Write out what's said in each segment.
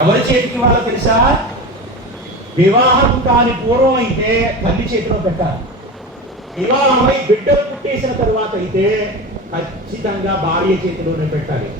ఎవరి చేతికి వల్ల తెలుసా? వివాహం కాని పూర్వం అయితే తల్లి చేతిలో పెట్టాలి వివాహమై బిడ్డ పుట్టేసిన తర్వాత అయితే ఖచ్చితంగా భార్య చేతిలోనే పెట్టాలి.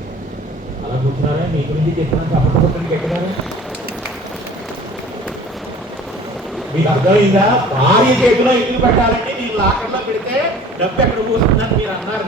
అలా కూర్చున్నారా? మీ గురించి చెప్పినాక అప్పటి పెట్టినారా? మీకు అర్థమైందా? భార్య చేతిలో ఎందుకు పెట్టాలంటే నేను లాకర్లో పెడితే డబ్బు ఎక్కడ పోతుందని మీరు అన్నారు.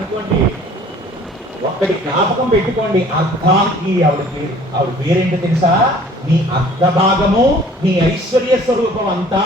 ఒక్కటి జ్ఞాపకం పెట్టుకోండి. అర్థానికి ఆవిడ పేరు. ఆవిడ పేరేంటో తెలుసా? నీ అర్ధ భాగము నీ ఐశ్వర్య స్వరూపం అంతా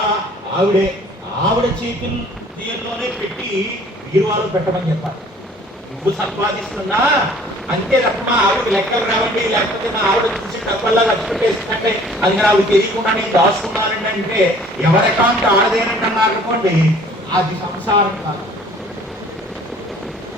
ఆవిడే ఆవిడ చేతుల్లోనే పెట్టి వీరువారు పెట్టమని చెప్పాలి. నువ్వు సంపాదిస్తున్నా అంతే తప్ప మా ఆవిడకి లెక్కలు రావండి. లేకపోతే మా ఆవిడ చూసి డబ్బల్లా ఖర్చు పెట్టేస్తుందంటే అది నేను ఆవిడ తెలియకుండా నేను దాచుకున్నానండి అంటే ఎవరి అకౌంట్ ఆడదేనంటే అనుకోండి అది సంసారం కాదు.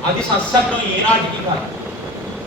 అది సత్సంగం ఈనాటికి కాదు.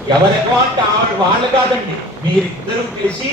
ఎవరెక్కువ అంటే ఆవిడ వాళ్ళు కాదండి. మీరిద్దరూ కలిసి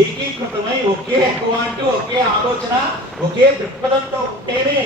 ఏకీకృతమై ఒకే ఎక్కువ అంటూ ఒకే ఆలోచన ఒకే దృక్పథంతో ఉంటేనే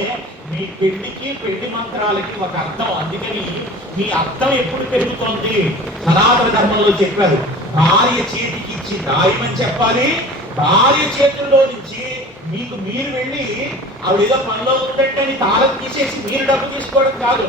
మీ పెళ్ళికి పెళ్ళి మంత్రాలకి ఒక అర్థం. అందుకని మీ అర్థం ఎప్పుడు పెరుగుతోంది? సనాతన ధర్మంలో చెప్పారు. భార్య చేతికి ఇచ్చి దాయమని చెప్పాలి. భార్య చేతుల్లో నుంచి మీకు మీరు వెళ్ళి ఆవిడ ఏదో పనిలో ఉందంటే తాళం తీసేసి మీరు డబ్బు తీసుకోవడం కాదు.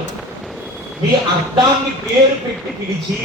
మీ అర్థాన్ని పేరు పెట్టి పిలిచి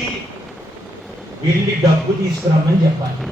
వెళ్ళి డబ్బు తీసుకురమ్మని చెప్పాలి.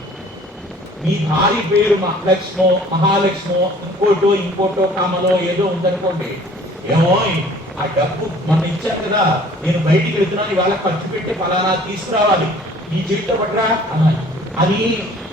మీ భార్య పేరు లక్ష్మో మహాలక్ష్మో ఇంకోటో ఇంకోటో కామలో ఏదో ఉందనుకోండి ఏమో ఆ డబ్బు మనం ఇచ్చాను కదా నేను బయటికి వెళ్తున్నాను ఇవాళ ఖర్చు పెట్టి ఫలానా తీసుకురావాలి. నీ జీవితం పట్రా అన్నాను. అది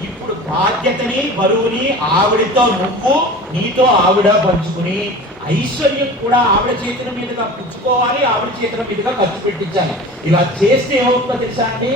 ఇప్పుడు బాధ్యతని బరువుని ఆవిడతో నువ్వు నీతో ఆవిడ పంచుకుని ఐశ్వర్యం కూడా ఆవిడ చేతుల మీదుగా పుచ్చుకోవాలి ఆవిడ చేతుల మీదుగా ఖర్చు పెట్టించాలి. ఇలా చేస్తే ఏమవుతుందో తెలుసా అండి?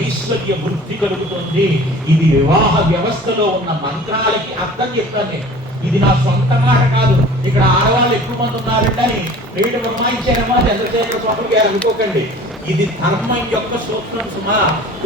ఐశ్వర్య వృద్ధి కలుగుతుంది. ఇది వివాహ వ్యవస్థలో ఉన్న మంత్రాలకి అర్థం చెప్తాను. నేను ఇది నా సొంత మాట కాదు. ఇక్కడ ఆడవాళ్ళు ఎక్కువ మంది ఉన్నారంటని రేటు పురమాయించారమ్మా చంద్రశేఖర స్వామి గారు అనుకోకండి. ఇది ధర్మం యొక్క సూత్రం సుమా.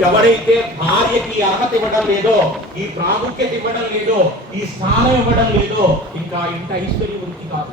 ఎవరైతే భార్యకి అర్హత ఇవ్వడం లేదో ఈ ప్రాముఖ్యత ఇవ్వడం లేదో ఈ స్థానం ఇవ్వడం లేదో ఇంకా ఇంత ఐశ్వర్య వృద్ధి కాదు.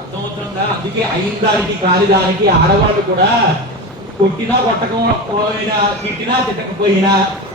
అర్థమవుతుందా? అందుకే అయిందానికి కాని దానికి ఆడవాళ్ళు కూడా కొట్టినా కొట్టకపోయినా తిట్టినా తిట్టకపోయినా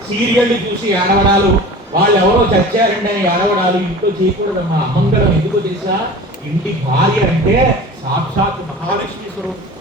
సీరియళ్ళు చూసి ఏడవడాలు. వాళ్ళు ఎవరో చచ్చారండి అని ఏడవడాలు. ఇంట్లో చేయకూడదమ్మా అమంగళం ఎందుకో తెలుసా? ఇంటి భార్య అంటే సాక్షాత్ మహాలక్ష్మి స్వరూపం.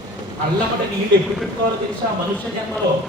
అల్లమట నీళ్ళు ఎప్పుడు పెట్టుకోవాలో తెలుసా? మనుష్య జన్మలో.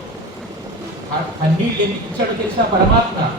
కన్నీళ్ళు ఎందుకు ఇచ్చాడో తెలుసా? పరమాత్మ?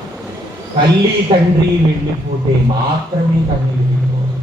తల్లి తండ్రి వెళ్ళిపోతే మాత్రమే కన్నీళ్ళు పెట్టుకోవాలి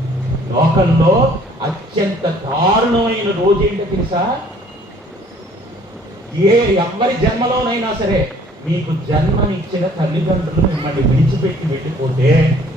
లోకంలో అత్యంత దారుణమైన రోజేంటో తెలుసా? ఏ ఎవరి జన్మలోనైనా సరే మీకు జన్మనిచ్చిన తల్లిదండ్రులు మిమ్మల్ని విడిచిపెట్టి వెళ్ళిపోతే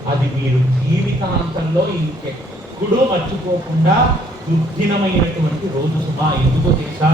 అది మీరు జీవితాంతంలో ఇంకెప్పుడు మర్చిపోకుండా దుర్దినమైనటువంటి రోజు సుమా ఎందుకో తెలుసా?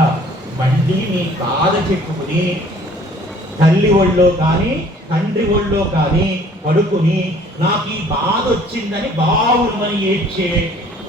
మళ్ళీ మీ బాధ చెప్పుకుని తల్లి ఒళ్ళో కానీ తండ్రి ఒళ్ళో కానీ పడుకుని నాకు ఈ బాధ వచ్చిందని బావుమని ఏడ్చే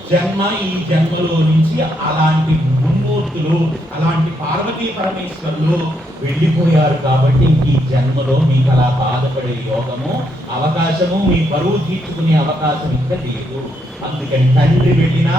జన్మ ఈ జన్మలో నుంచి అలాంటి ముమ్మూర్తులు అలాంటి పార్వతీ పరమేశ్వరులు వెళ్ళిపోయారు కాబట్టి ఈ జన్మలో మీకు అలా బాధపడే యోగము అవకాశము మీ బరువు తీర్చుకునే అవకాశం ఇంకా లేదు. అందుకని తండ్రి వెళ్ళినా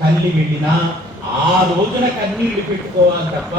తల్లి వెళ్ళినా ఆ రోజున కన్నీళ్ళు పెట్టుకోవాలి తప్ప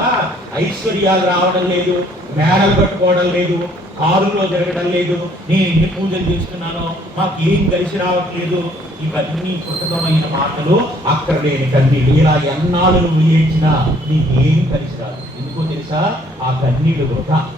ఐశ్వర్యాలు రావడం లేదు మేడలు కట్టుకోవడం లేదు కారులో జరగడం లేదు. నేను ఎన్ని పూజలు చేస్తున్నానో మాకు ఏం కలిసి రావట్లేదు. ఇవన్నీ కృతమైన మాటలు అక్కడ లేని కన్నీళ్ళు ఇలా ఎన్నాళ్ళు నువ్వు ఏడ్చినా నీకేం కలిసి రాదు. ఎందుకో తెలుసా? ఆ కన్నీళ్ళు వృధా.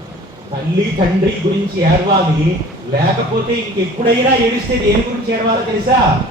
తల్లి తండ్రి గురించి ఏడవాలి. లేకపోతే ఇంకెప్పుడైనా ఏడిస్తే దేని గురించి ఏడవాలో తెలుసా?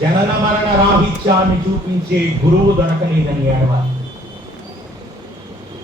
జనన మరణ రాహిత్యాన్ని చూపించే గురువు దొరకలేదని ఏడవాలి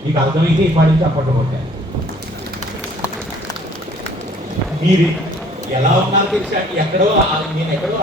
మీకు అర్థమైతే ఈ పాడించి అప్పట్లో కొట్టాను మీరు ఎలా ఉన్నారు తెలుసా? ఎక్కడో నేను ఎక్కడో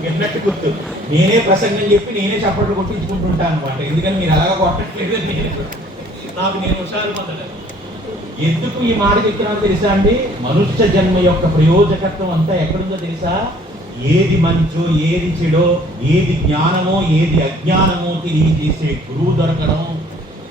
విన్నట్టు గుర్తు. నేనే ప్రసంగం చెప్పి నేనే చప్పట్లు కొట్టించుకుంటుంటాను అనమాట ఎందుకని మీరు అలాగా కొట్టట్లేదు? నేను నాకు నేను హుషారు పొందలేదు. ఎందుకు ఈ మాట చెప్తున్నాను తెలుసా అండి? మనుష్య జన్మ యొక్క ప్రయోజకత్వం అంతా ఎక్కడుందో తెలుసా? ఏది మంచో ఏది చెడో ఏది జ్ఞానమో ఏది అజ్ఞానమో తెలియజేసే గురువు దొరకడం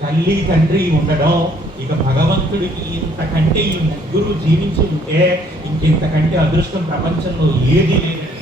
తల్లి తండ్రి ఉండడం ఇక భగవంతుడికి ఇంతకంటే ఈ ముగ్గురు జీవించుంటే ఇంకెంతకంటే అదృష్టం ప్రపంచంలో ఏది లేదండి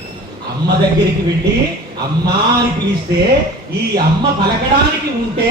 అమ్మ దగ్గరికి వెళ్ళి అమ్మా అని పిలిస్తే ఈ అమ్మ పలకడానికి ఉంటే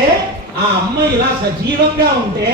ఆ అమ్మ ఇలా సజీవంగా ఉంటే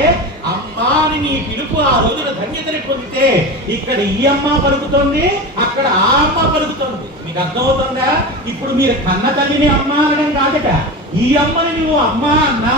అమ్మా అని నీ పిలుపు ఆ రోజున ధన్యతని పొందితే ఇక్కడ ఈ అమ్మ పలుకుతోంది అక్కడ ఆ అమ్మ పలుకుతోంది. మీకు అర్థమవుతుందా? ఇప్పుడు మీరు కన్న తల్లిని అమ్మ అనడం కాదట. ఈ అమ్మని నువ్వు అమ్మ అన్నా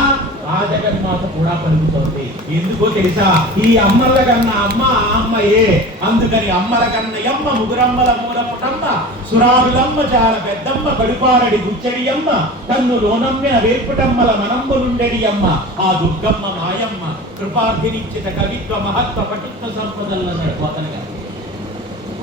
ఆ జగన్మాత కూడా పలుకుతోంది. ఎందుకో తెలుసా? ఈ అమ్మల కన్నా అమ్మ అమ్మయే. అందుకని అమ్మల కన్న అమ్మ ముగురమ్మల మూలపుటమ్మ సురాదులమ్మ చాలా పెద్దమ్మ కడుపారడి గుచ్చడి అమ్మ తన్ను లోనమ్మిన వేపుటమ్మల మనంబులుండెడి అమ్మ ఆ దుర్గమ్మ మాయమ్మ కృపార్థినిచ్చిత కవిత్వ మహత్వ పటిత్వ సంపదలన్నాడు పోతన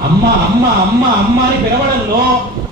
అమ్మ అమ్మ అమ్మ అమ్మ అని పిలవడంలో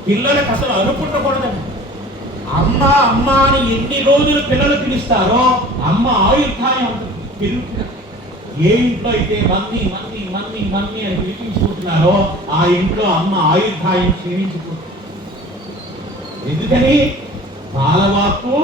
పిల్లలకు అసలు అనుకుంటకూడదు అమ్మ అమ్మ అని ఎన్ని రోజులు పిల్లలు పిలుస్తారో అమ్మ ఆయుర్ధాయం పెరుగుతుంది ఏ ఇంట్లో అయితే మమ్మీ మమ్మీ మమ్మీ మమ్మీ అని పిలిపించుకుంటున్నారో ఆ ఇంట్లో అమ్మ ఆయుర్ధాయం క్షీణించుకుంటుంది ఎందుకని? బాలవాకు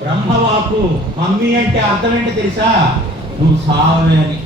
బ్రహ్మవాకు మమ్మీ అంటే అర్థం ఏంటో తెలుసా? నువ్వు సావే అని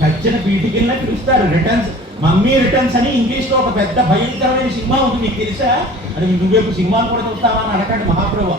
కచ్చిన పీటికిల్లా పిలుస్తారు రిటర్న్స్ మమ్మీ రిటర్న్స్ అని ఇంగ్లీష్లో ఒక పెద్ద భయంకరమైన సినిమా ఉంది మీకు తెలుసా? అది నువ్వేపు సినిమాలు కూడా చూస్తావా అని అడగండి మహాప్రభు.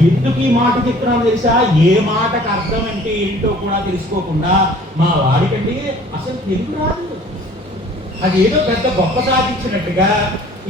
ఎందుకు ఈ మాట చెప్తున్నాను తెలుసా? ఏ మాటకు అర్థం అంటే ఏంటో కూడా తెలుసుకోకుండా మా వాడికండి అసలు తెలుగు రాదు. అది ఏదో పెద్ద గొప్ప సాధించినట్టుగా